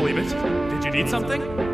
Believe it. Did you need something?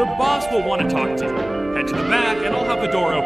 The boss will want to talk to you. Head to the back, and I'll have the door open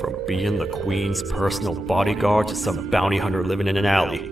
From being the Queen's personal bodyguard to some bounty hunter living in an alley.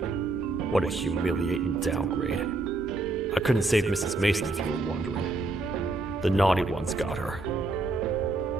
What a humiliating downgrade. I couldn't save Mrs. Mason if you were wondering. The naughty ones got her.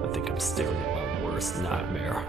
I think I'm staring at my worst nightmare.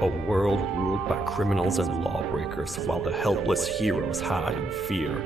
A world ruled by criminals and lawbreakers while the helpless heroes hide in fear.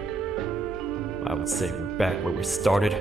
I would say we're back where we started,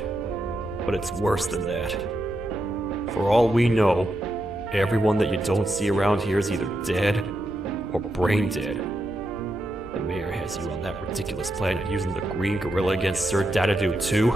but it's worse than that. For all we know, everyone that you don't see around here is either dead or brain dead. The mayor has you on that ridiculous planet using the green gorilla against Sir Dadadoo too.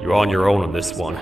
You're on your own on this one.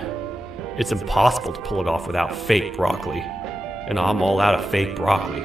It's impossible to pull it off without fake broccoli, and I'm all out of fake broccoli.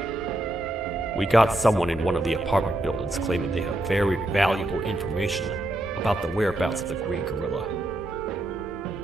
We got someone in one of the apartment buildings claiming they have very valuable information about the whereabouts of the green gorilla.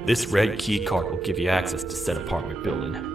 This red key card will give you access to said apartment building.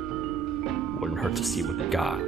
Wouldn't hurt to see what they got.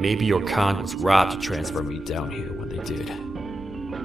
Maybe your con was right to transfer me down here when they did.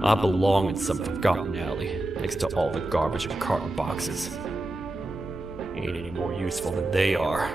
I belong in some forgotten alley next to all the garbage and carton boxes. Ain't any more useful than they are.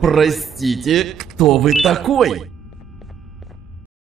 Простите, кто вы такой?